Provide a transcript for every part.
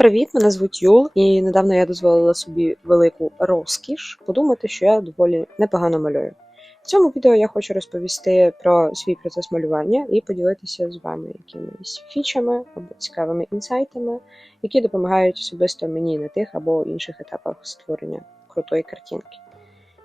Привіт, мене звуть Юл, і недавно я дозволила собі велику розкіш подумати, що я доволі непогано малюю. В цьому відео я хочу розповісти про свій процес малювання і поділитися з вами якимись фічами або цікавими інсайтами, які допомагають особисто мені на тих або інших етапах створення крутої картинки.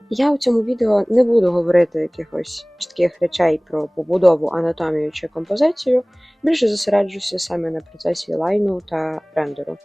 Я у цьому відео не буду говорити якихось чітких речей про побудову, анатомію чи композицію, більше зосереджуся саме на процесі лайну та рендеру.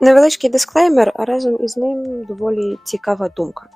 Невеличкий дисклеймер, а разом із ним доволі цікава думка.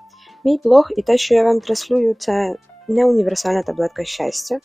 Мій блог і те, що я вам транслюю, це не універсальна таблетка щастя.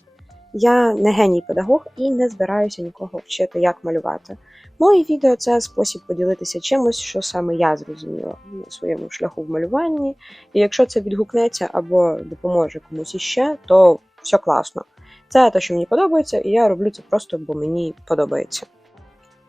Я не геній педагог і не збираюся нікого вчити, як малювати. Мої відео це спосіб поділитися чимось, що саме я зрозуміла на своєму шляху в малюванні. І якщо це відгукнеться або допоможе комусь іще, то все класно. Це те, що мені подобається, і я роблю це просто, бо мені подобається.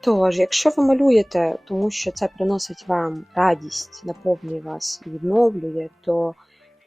Тож, якщо ви малюєте, тому що це приносить вам радість, наповнює вас і відновлює, то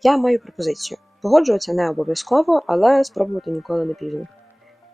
я маю пропозицію. Погоджуватися не обов'язково, але спробувати ніколи не пізно.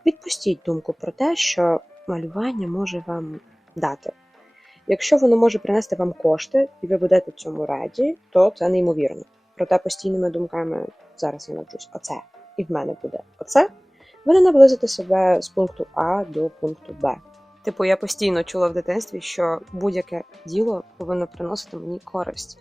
Відпустіть думку про те, що малювання може вам дати. Якщо воно може принести вам кошти, і ви будете цьому раді, то це неймовірно. Проте постійними думками зараз я навчусь оце, і в мене буде оце. Ви не наблизите себе з пункту А до пункту Б. Типу, я постійно чула в дитинстві, що будь-яке діло повинно приносити мені користь.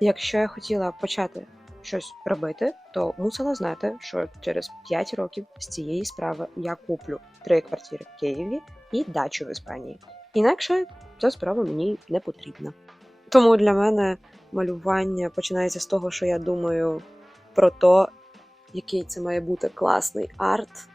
Якщо я хотіла почати щось робити, то мусила знати, що через 5 років з цієї справи я куплю три квартири в Києві і дачу в Іспанії. Інакше ця справа мені не потрібна. Тому для мене малювання починається з того, що я думаю про те, який це має бути класний арт.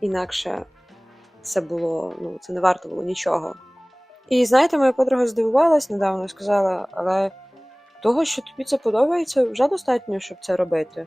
Інакше це було, ну, це не варто було нічого. І знаєте, моя подруга здивувалась недавно сказала, але того, що тобі це подобається, вже достатньо, щоб це робити.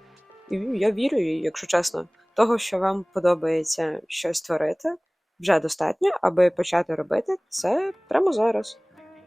І я вірю якщо чесно, того, що вам подобається щось творити, вже достатньо, аби почати робити це прямо зараз.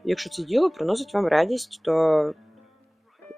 Якщо це діло приносить вам радість, то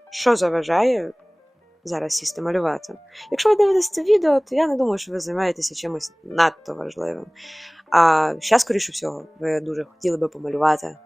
що заважає зараз сісти малювати? Якщо ви дивитесь це відео, то я не думаю, що ви займаєтеся чимось надто важливим. А ще, скоріше всього, ви дуже хотіли би помалювати.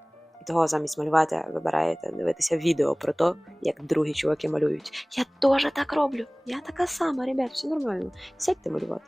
Того замість малювати вибираєте дивитися відео про те, як другі чуваки малюють. Я теж так роблю. Я така сама, ребят, все нормально. Сядьте малювати.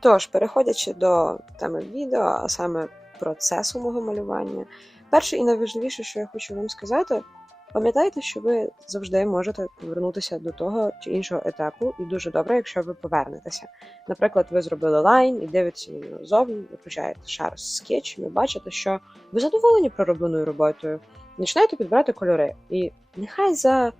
Тож, переходячи до теми відео, а саме процесу мого малювання, перше і найважливіше, що я хочу вам сказати, пам'ятайте, що ви завжди можете повернутися до того чи іншого етапу, і дуже добре, якщо ви повернетеся. Наприклад, ви зробили лайн і дивитеся на нього зовні, виключаєте шар з скетчем і бачите, що ви задоволені проробленою роботою. Починаєте підбирати кольори, і нехай за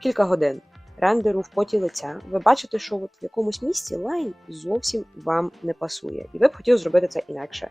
кілька годин рендеру в поті лиця ви бачите, що от в якомусь місці лайн зовсім вам не пасує, і ви б хотіли зробити це інакше.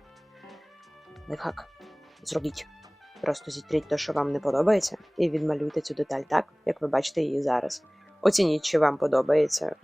Лайфхак. Зробіть. Просто зітріть те, що вам не подобається, і відмалюйте цю деталь так, як ви бачите її зараз. Оцініть, чи вам подобається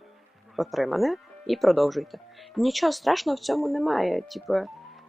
отримане, і продовжуйте. Нічого страшного в цьому немає. Типу,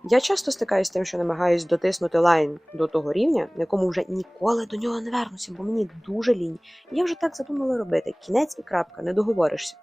я часто стикаюся з тим, що намагаюсь дотиснути лайн до того рівня, на якому вже ніколи до нього не вернуся, бо мені дуже лінь. Я вже так задумала робити. Кінець і крапка, не договоришся.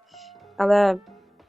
Але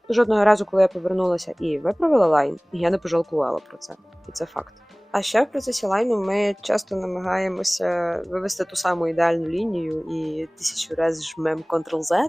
жодного разу, коли я повернулася і виправила лайн, я не пожалкувала про це. І це факт. А ще в процесі лайну ми часто намагаємося вивести ту саму ідеальну лінію і тисячу разів жмем Ctrl-Z.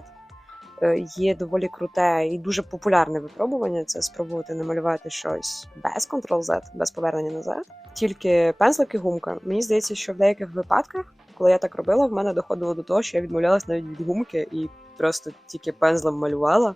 Е, Є доволі круте і дуже популярне випробування це спробувати намалювати щось без Ctrl-Z, без повернення назад. Тільки пензлик і гумка. Мені здається, що в деяких випадках, коли я так робила, в мене доходило до того, що я відмовлялась навіть від гумки і просто тільки пензлем малювала,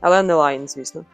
але не лайн, звісно.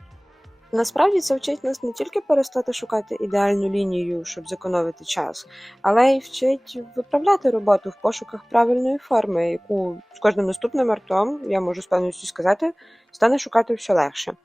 Насправді це вчить нас не тільки перестати шукати ідеальну лінію, щоб зекономити час, але й вчить виправляти роботу в пошуках правильної форми, яку з кожним наступним артом, я можу з певністю сказати, стане шукати все легше.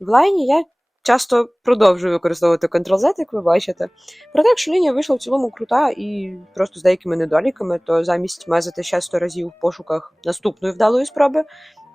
В лайні я часто продовжую використовувати Ctrl-Z, як ви бачите. Проте, якщо лінія вийшла в цілому крута і просто з деякими недоліками, то замість мезати ще 100 разів в пошуках наступної вдалої спроби,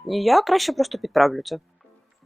я краще просто підправлю це.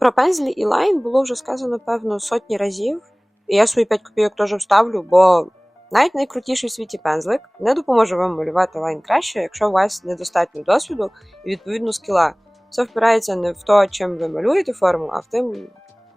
Про пензлі і лайн було вже сказано, певно, сотні разів. І я свої 5 копійок теж вставлю, бо навіть найкрутіший в світі пензлик не допоможе вам малювати лайн краще, якщо у вас недостатньо досвіду і відповідно скіла. Це впирається не в те, чим ви малюєте форму, а в тим,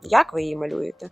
як ви її малюєте.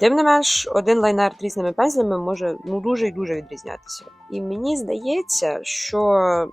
Тим не менш, один лайнарт різними пензлями може ну дуже і дуже відрізнятися. І мені здається, що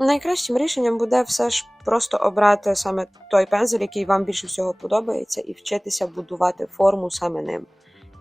найкращим рішенням буде все ж просто обрати саме той пензель, який вам більше всього подобається, і вчитися будувати форму саме ним.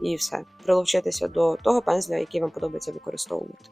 І все, прилучитися до того пензля, який вам подобається використовувати,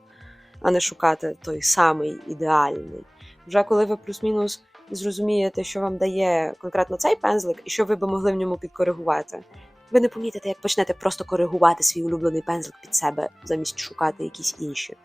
а не шукати той самий ідеальний. Вже коли ви плюс-мінус зрозумієте, що вам дає конкретно цей пензлик, і що ви би могли в ньому підкоригувати, ви не помітите, як почнете просто коригувати свій улюблений пензлик під себе, замість шукати якісь інші.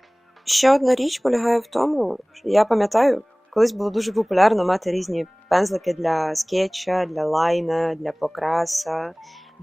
Ще одна річ полягає в тому, що я пам'ятаю, колись було дуже популярно мати різні пензлики для скетча, для лайна, для покраса,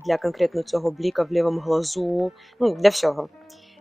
для конкретно цього бліка в лівому глазу, ну для всього.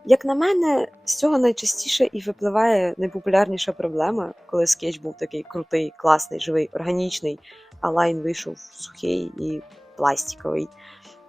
Як на мене, з цього найчастіше і випливає найпопулярніша проблема, коли скетч був такий крутий, класний, живий, органічний, а лайн вийшов сухий і пластиковий.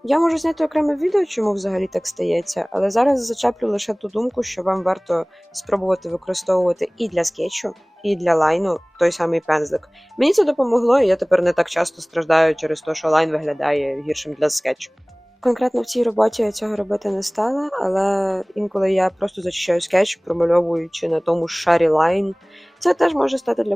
Я можу зняти окреме відео, чому взагалі так стається, але зараз зачеплю лише ту думку, що вам варто спробувати використовувати і для скетчу, і для лайну той самий пензлик. Мені це допомогло, і я тепер не так часто страждаю через те, що лайн виглядає гіршим для скетчу. Конкретно в цій роботі я цього робити не стала, але інколи я просто зачищаю скетч, промальовуючи на тому шарі лайн. Це теж може стати для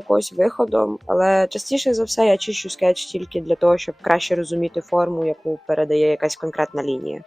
когось виходом, але частіше за все я чищу скетч тільки для того, щоб краще розуміти форму, яку передає якась конкретна лінія.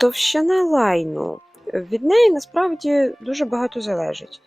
Товщина лайну від неї насправді дуже багато залежить.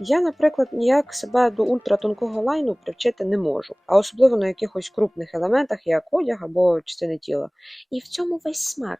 Я, наприклад, ніяк себе до ультратонкого лайну привчити не можу, а особливо на якихось крупних елементах, як одяг або частини тіла. І в цьому весь смак.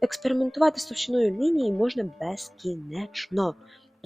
Експериментувати з товщиною лінії можна безкінечно.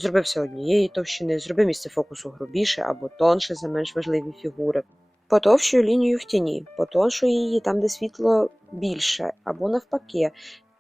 Зроби все однієї товщини, зроби місце фокусу грубіше або тонше за менш важливі фігури. Потовщую лінію в тіні, потоншую її там, де світло більше, або навпаки.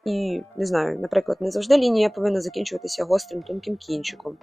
І не знаю, наприклад, не завжди лінія повинна закінчуватися гострим тонким кінчиком.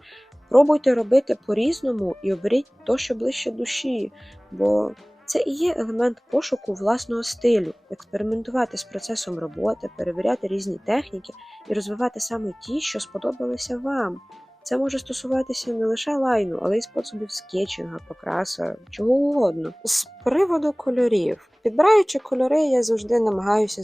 Пробуйте робити по-різному і оберіть то, що ближче душі, бо це і є елемент пошуку власного стилю, експериментувати з процесом роботи, перевіряти різні техніки і розвивати саме ті, що сподобалися вам. Це може стосуватися не лише лайну, але й способів скетчинга, покраса, чого угодно. З приводу кольорів. Підбираючи кольори, я завжди намагаюся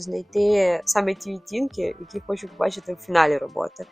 знайти саме ті відтінки, які хочу побачити в фіналі роботи.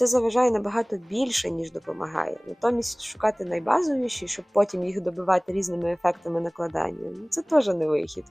Це заважає набагато більше, ніж допомагає. Натомість шукати найбазовіші, щоб потім їх добивати різними ефектами накладання, ну, це теж не вихід.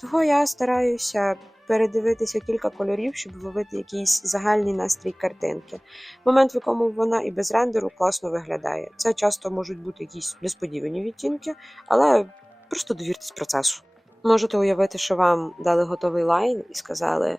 Того я стараюся передивитися кілька кольорів, щоб вловити якийсь загальний настрій картинки. Момент, в якому вона і без рендеру класно виглядає. Це часто можуть бути якісь несподівані відтінки, але просто довіртесь процесу. Можете уявити, що вам дали готовий лайн і сказали,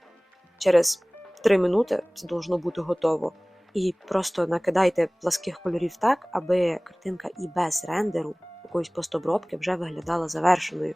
через 3 минути це должно бути готово. І просто накидайте пласких кольорів так, аби картинка і без рендеру, якоїсь постобробки вже виглядала завершеною.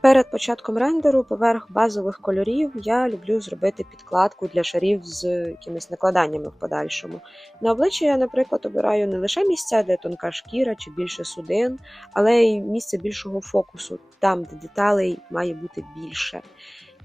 Перед початком рендеру поверх базових кольорів я люблю зробити підкладку для шарів з якимись накладаннями в подальшому. На обличчя я, наприклад, обираю не лише місця, де тонка шкіра чи більше судин, але й місце більшого фокусу, там, де деталей має бути більше.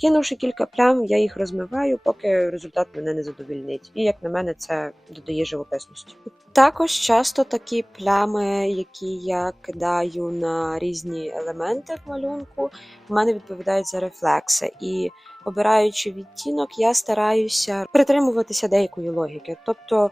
Кинувши кілька плям, я їх розмиваю, поки результат мене не задовільнить. І, як на мене, це додає живописності. Також часто такі плями, які я кидаю на різні елементи в малюнку, в мене відповідають за рефлекси. І обираючи відтінок, я стараюся притримуватися деякої логіки. Тобто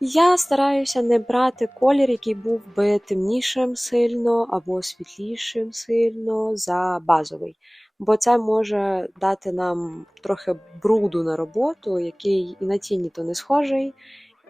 я стараюся не брати колір, який був би темнішим сильно або світлішим сильно за базовий бо це може дати нам трохи бруду на роботу, який і на тіні то не схожий,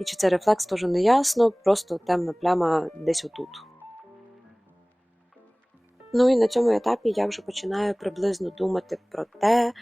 і чи це рефлекс теж не ясно, просто темна пляма десь отут. Ну і на цьому етапі я вже починаю приблизно думати про те,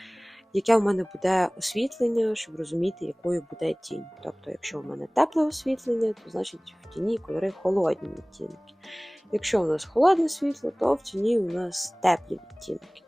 яке в мене буде освітлення, щоб розуміти, якою буде тінь. Тобто, якщо в мене тепле освітлення, то значить в тіні кольори холодні відтінки. Якщо у нас холодне світло, то в тіні у нас теплі відтінки.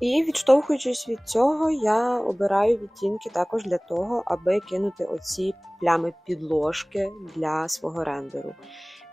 І відштовхуючись від цього, я обираю відтінки також для того, аби кинути оці плями підложки для свого рендеру.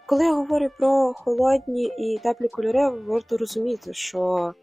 Коли я говорю про холодні і теплі кольори, варто розуміти, що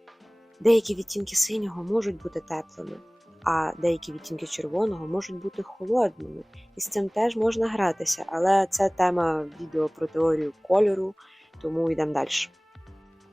деякі відтінки синього можуть бути теплими, а деякі відтінки червоного можуть бути холодними. І з цим теж можна гратися, але це тема відео про теорію кольору, тому йдемо далі.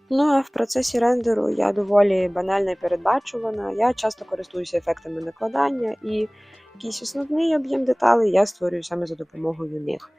Ну а в процесі рендеру я доволі банальна і передбачувана. Я часто користуюся ефектами накладання і якийсь основний об'єм деталей я створюю саме за допомогою них.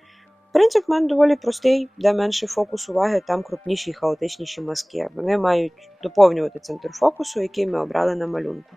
Принцип в мене доволі простий, де менший фокус уваги, там крупніші і хаотичніші мазки. Вони мають доповнювати центр фокусу, який ми обрали на малюнку.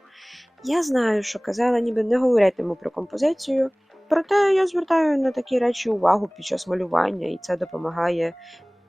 Я знаю, що казала, ніби не говоритиму про композицію, проте я звертаю на такі речі увагу під час малювання, і це допомагає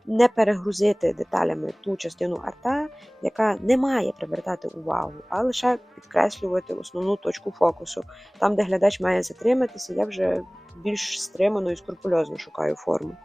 не перегрузити деталями ту частину арта, яка не має привертати увагу, а лише підкреслювати основну точку фокусу. Там, де глядач має затриматися, я вже більш стримано і скрупульозно шукаю форму.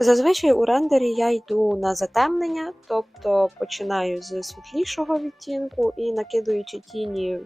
Зазвичай у рендері я йду на затемнення, тобто починаю з світлішого відтінку і накидуючи тіні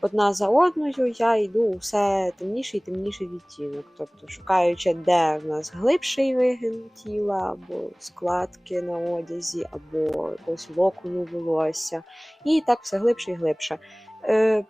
одна за одною, я йду все темніший і темніший відтінок. Тобто шукаючи, де в нас глибший вигин тіла, або складки на одязі, або якогось локону волосся. І так все глибше і глибше. Е,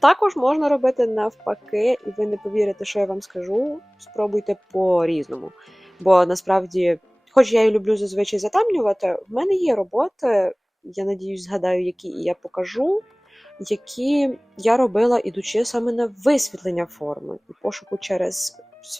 також можна робити навпаки, і ви не повірите, що я вам скажу. Спробуйте по-різному. Бо насправді, хоч я і люблю зазвичай затемнювати, в мене є роботи, я надіюсь, згадаю, які і я покажу, які я робила, ідучи саме на висвітлення форми і пошуку через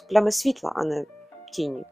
плями світла, а не тіні.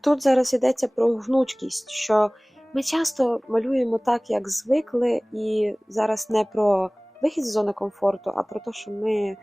Тут зараз йдеться про гнучкість, що ми часто малюємо так, як звикли, і зараз не про вихід з зони комфорту, а про те, що ми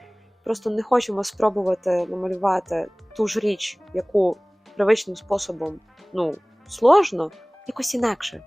просто не хочемо спробувати намалювати ту ж річ, яку привичним способом ну, сложно, якось інакше.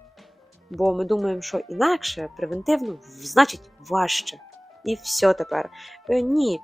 Бо ми думаємо, що інакше, превентивно, значить важче. І все тепер. Е, ні.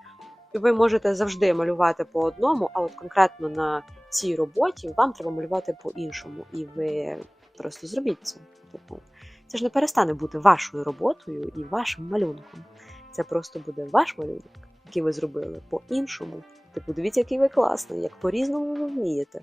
Ви можете завжди малювати по одному, а от конкретно на цій роботі вам треба малювати по-іншому. І ви просто зробіть це. Типу, це ж не перестане бути вашою роботою і вашим малюнком. Це просто буде ваш малюнок, який ви зробили по-іншому. Типу, дивіться, який ви класний, як по-різному ви вмієте.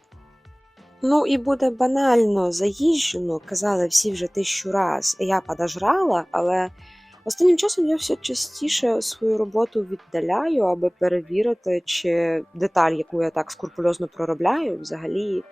Ну і буде банально заїжджено, казали всі вже тисячу раз, я подожрала, але останнім часом я все частіше свою роботу віддаляю, аби перевірити, чи деталь, яку я так скрупульозно проробляю, взагалі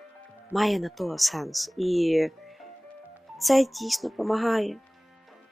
має на то сенс. І це дійсно допомагає.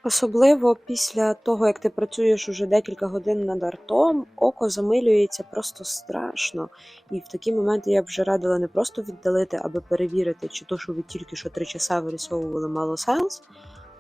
Особливо після того, як ти працюєш уже декілька годин над артом, око замилюється просто страшно. І в такі моменти я б вже радила не просто віддалити, аби перевірити, чи то, що ви тільки що три часа вирисовували, мало сенс,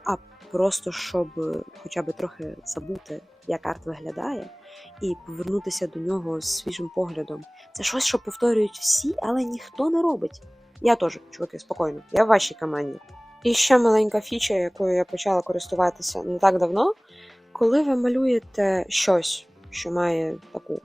а просто щоб хоча б трохи забути, як арт виглядає, і повернутися до нього з свіжим поглядом. Це щось, що повторюють всі, але ніхто не робить. Я теж, чуваки, спокійно, я в вашій команді. І ще маленька фіча, якою я почала користуватися не так давно, коли ви малюєте щось, що має таку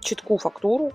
чітку фактуру,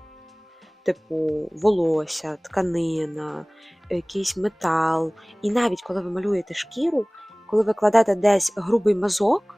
типу волосся, тканина, якийсь метал, і навіть коли ви малюєте шкіру, коли ви кладете десь грубий мазок,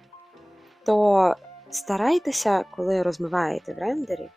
то старайтеся, коли розмиваєте в рендері,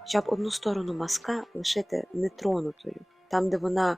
хоча б одну сторону мазка лишити нетронутою, там, де вона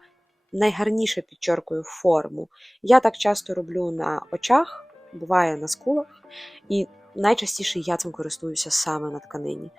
найгарніше підчеркую форму. Я так часто роблю на очах, буває на скулах, і найчастіше я цим користуюся саме на тканині.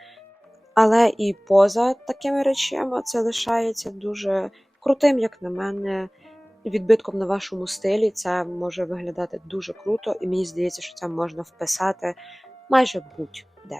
Але і поза такими речами це лишається дуже крутим, як на мене, відбитком на вашому стилі. Це може виглядати дуже круто, і мені здається, що це можна вписати майже будь-де.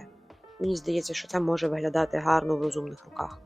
Мені здається, що це може виглядати гарно в розумних руках.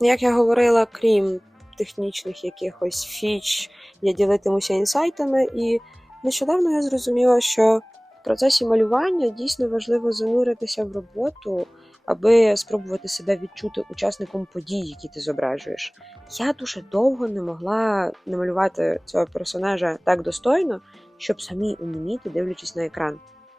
Як я говорила, крім технічних якихось фіч, я ділитимуся інсайтами, і нещодавно я зрозуміла, що в процесі малювання дійсно важливо зануритися в роботу, аби спробувати себе відчути учасником подій, які ти зображуєш. Я дуже довго не могла намалювати цього персонажа так достойно, щоб самі уніміти, дивлячись на екран.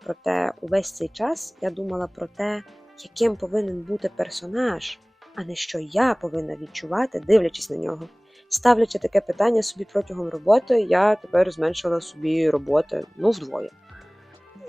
Проте увесь цей час я думала про те, яким повинен бути персонаж, а не що я повинна відчувати, дивлячись на нього. Ставлячи таке питання собі протягом роботи, я тепер зменшила собі роботи ну вдвоє.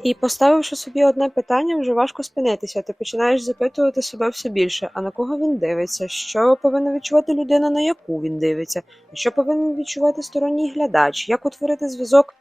І поставивши собі одне питання, вже важко спинитися. Ти починаєш запитувати себе все більше, а на кого він дивиться, що повинна відчувати людина, на яку він дивиться, що повинен відчувати сторонній глядач, як утворити зв'язок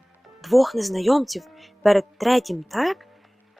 двох незнайомців перед третім так,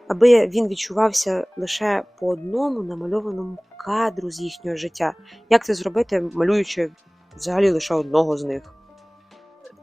аби він відчувався лише по одному намальованому кадру з їхнього життя. Як це зробити, малюючи взагалі лише одного з них?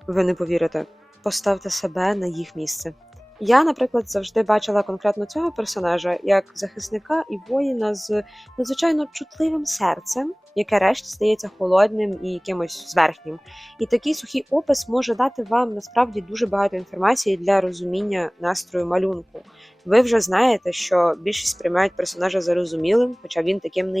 Ви не повірите. Поставте себе на їх місце. Я, наприклад, завжди бачила конкретно цього персонажа як захисника і воїна з надзвичайно чутливим серцем, яке решті стається холодним і якимось зверхнім. І такий сухий опис може дати вам насправді дуже багато інформації для розуміння настрою малюнку. Ви вже знаєте, що більшість сприймають персонажа зарозумілим, хоча він таким не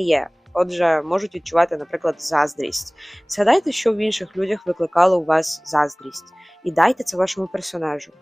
є. Отже, можуть відчувати, наприклад, заздрість. Згадайте, що в інших людях викликало у вас заздрість, і дайте це вашому персонажу.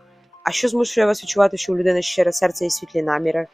А що змушує вас відчувати, що у людини щире серце і світлі наміри?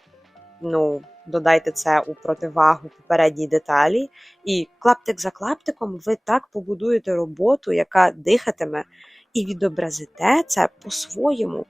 Ну, додайте це у противагу попередній деталі, і клаптик за клаптиком ви так побудуєте роботу, яка дихатиме, і відобразите це по-своєму.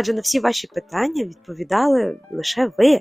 Адже на всі ваші питання відповідали лише ви.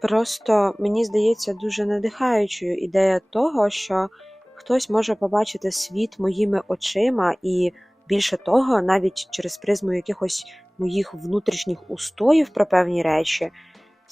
Просто мені здається дуже надихаючою ідея того, що хтось може побачити світ моїми очима, і більше того, навіть через призму якихось моїх внутрішніх устоїв про певні речі.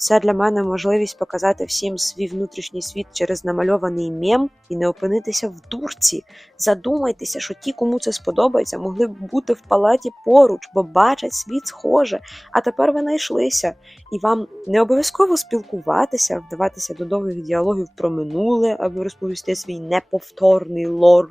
Це для мене можливість показати всім свій внутрішній світ через намальований мем і не опинитися в дурці. Задумайтеся, що ті, кому це сподобається, могли б бути в палаті поруч, бо бачать світ схоже. А тепер ви знайшлися. І вам не обов'язково спілкуватися, вдаватися до довгих діалогів про минуле, аби розповісти свій неповторний лор.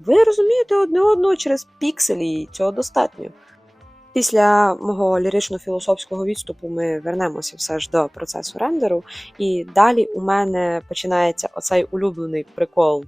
Ви розумієте одне одного через пікселі, і цього достатньо. Після мого лірично-філософського відступу ми вернемося все ж до процесу рендеру, і далі у мене починається оцей улюблений прикол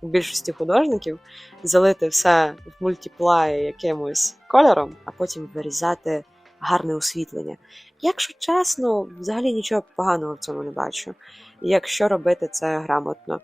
у більшості художників залити все в мультиплаї якимось кольором, а потім вирізати гарне освітлення. Якщо чесно, взагалі нічого поганого в цьому не бачу, якщо робити це грамотно.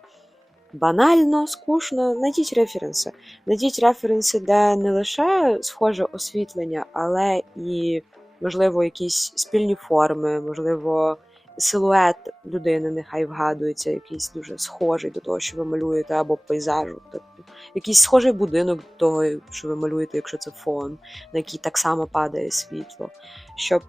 Банально, скучно, знайдіть референси. Знайдіть референси, де не лише схоже освітлення, але і, можливо, якісь спільні форми, можливо, силует людини нехай вгадується, якийсь дуже схожий до того, що ви малюєте, або пейзажу. Тобто, якийсь схожий будинок до того, що ви малюєте, якщо це фон, на який так само падає світло. Щоб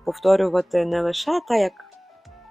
повторювати не лише те, як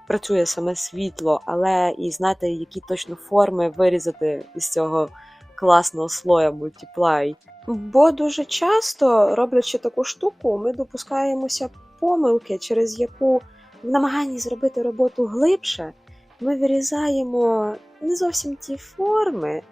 працює саме світло, але і знати, які точно форми вирізати із цього класного слоя мультиплай. Бо дуже часто, роблячи таку штуку, ми допускаємося помилки, через яку в намаганні зробити роботу глибше, ми вирізаємо не зовсім ті форми,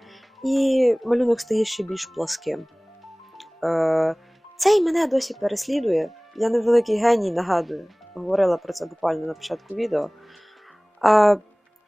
і малюнок стає ще більш пласким. Е, Це й мене досі переслідує. Я невеликий геній, нагадую. Говорила про це буквально на початку відео. А,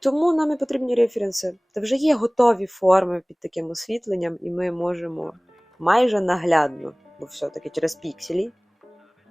Тому нам і потрібні референси. Та вже є готові форми під таким освітленням, і ми можемо майже наглядно, бо все-таки через пікселі,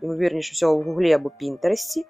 ймовірніше всього в Гуглі або Пінтересті,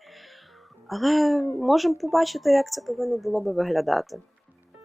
але можемо побачити, як це повинно було би виглядати.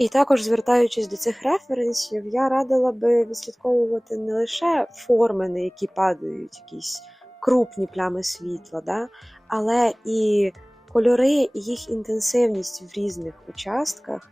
І також, звертаючись до цих референсів, я радила би відслідковувати не лише форми, на які падають якісь крупні плями світла, да? але і кольори і їх інтенсивність в різних участках,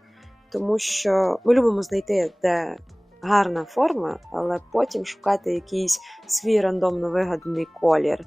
тому що ми любимо знайти, де гарна форма, але потім шукати якийсь свій рандомно вигаданий колір.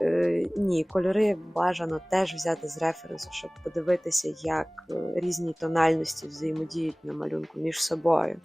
Е, ні, кольори бажано теж взяти з референсу, щоб подивитися, як е, різні тональності взаємодіють на малюнку між собою.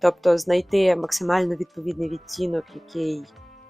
Тобто знайти максимально відповідний відтінок, який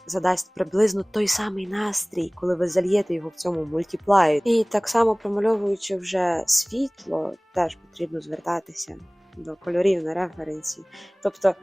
задасть приблизно той самий настрій, коли ви зальєте його в цьому мультиплаї. І так само промальовуючи вже світло, теж потрібно звертатися до кольорів на референсі. Тобто,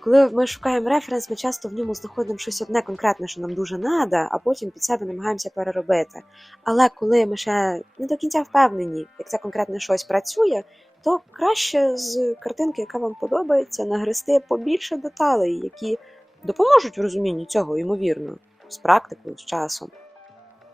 коли ми шукаємо референс, ми часто в ньому знаходимо щось одне конкретне, що нам дуже треба, а потім під себе намагаємося переробити. Але коли ми ще не до кінця впевнені, як це конкретне щось працює, то краще з картинки, яка вам подобається, нагрести побільше деталей, які допоможуть в розумінні цього, ймовірно, з практикою, з часом.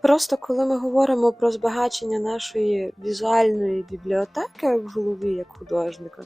Просто коли ми говоримо про збагачення нашої візуальної бібліотеки в голові як художника,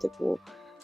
типу,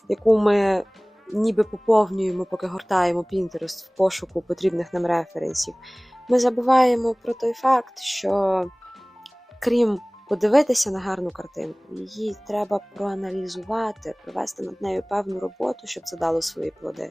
яку ми ніби поповнюємо, поки гортаємо Pinterest в пошуку потрібних нам референсів, ми забуваємо про той факт, що крім подивитися на гарну картинку, її треба проаналізувати, провести над нею певну роботу, щоб це дало свої плоди.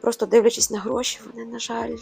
Просто дивлячись на гроші, вони, на жаль,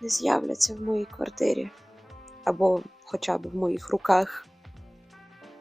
не з'являться в моїй квартирі або хоча б в моїх руках.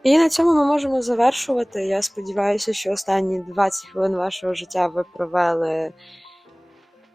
І на цьому ми можемо завершувати. Я сподіваюся, що останні 20 хвилин вашого життя ви провели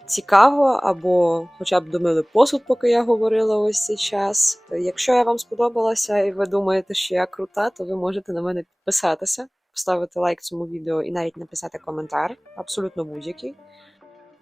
цікаво, або хоча б домили посуд, поки я говорила ось цей час. Якщо я вам сподобалася і ви думаєте, що я крута, то ви можете на мене підписатися, поставити лайк цьому відео і навіть написати коментар, абсолютно будь-який.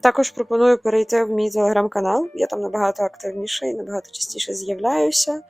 Також пропоную перейти в мій телеграм-канал. Я там набагато активніше і набагато частіше з'являюся.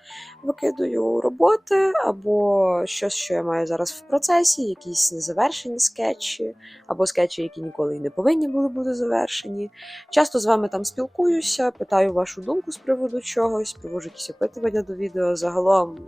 Викидую роботи або щось, що я маю зараз в процесі, якісь незавершені скетчі, або скетчі, які ніколи й не повинні були бути завершені. Часто з вами там спілкуюся, питаю вашу думку з приводу чогось, проводжу якісь опитування до відео. Загалом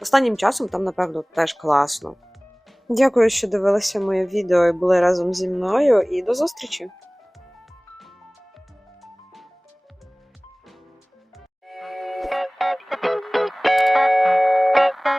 останнім часом там, напевно, теж класно. Дякую, що дивилися моє відео і були разом зі мною, і до зустрічі!